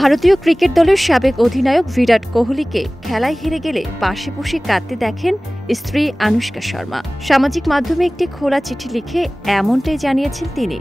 ভারতীয় ক্রিকেট দলের সাবেক অধিনায়ক বিরাট কোহলিকে খেলায় হেরে গেলে পাশে বসে কাঁদতে দেখেন স্ত্রী আনুষ্কা শর্মা। সামাজিক মাধ্যমে একটি খোলা চিঠি লিখে এমনটাই জানিয়েছেন তিনি।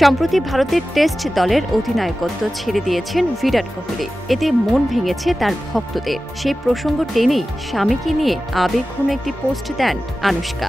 সম্প্রতি ভারতের টেস্ট দলের অধিনায়কত্ব ছেড়ে দিয়েছেন বিরাট কোহলি। এতে মন ভেঙেছে তার ভক্তদের। সেই প্রসঙ্গ টেনেই স্বামীকে নিয়ে আবেগঘন একটি পোস্ট দেন আনুষ্কা।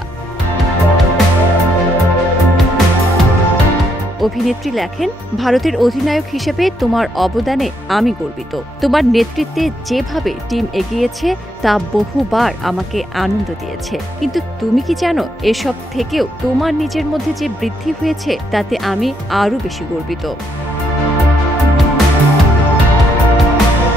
অভিনেত্রী লেখেন, ভারতের অধিনায়ক হিসেবে তোমার অবদানে আমি গর্বিত। তোমার নেতৃত্বে যেভাবে টিম এগিয়েছে, তা বহুবার আমাকে আনন্দ দিয়েছে। কিন্তু তুমি কি জানো, এসব থেকেও তোমার নিজের মধ্যে যে বৃদ্ধি হয়েছে, তাতে আমি আরও বেশি গর্বিত।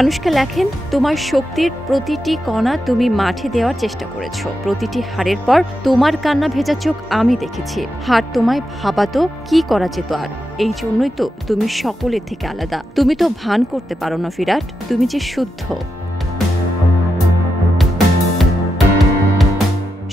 আনুষ্কা লেখেন, তোমার শক্তির প্রতিটি কণা তুমি মাঠে দেওয়ার চেষ্টা করেছ। প্রতিটি হারের পর তোমার কান্না ভেজা চোখ আমি দেখেছি। হার তোমায় ভাবাতো কি করা যেত আর। এই জন্যই তো তুমি সকলের থেকে আলাদা। তুমি তো ভান করতে পারো না, বিরাট। তুমি যে শুদ্ধ।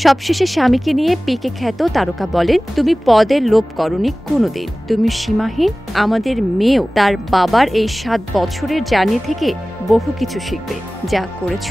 সবশেষে স্বামীকে নিয়ে পিকে খ্যাত তারকা বলেন, তুমি পদের লোভ করনি কোনোদিন। তুমি সীমাহীন, আমাদের মেয়েও। তার বাবার এই সাত বছরের জার্নি থেকে বহু কিছু শিখবে। যা করেছ,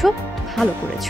ভালো করেছ।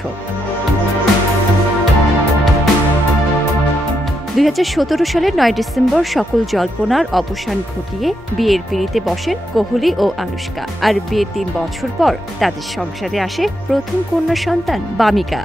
দুই হাজার সতেরো সালের নয় ডিসেম্বর সকল জল্পনার অবসান ঘটিয়ে বিয়ের পিড়িতে বসেন কোহলি ও আনুষ্কা। আর বিয়ের তিন বছর পর তাদের সংসারে আসে প্রথম কন্যা সন্তান বামিকা।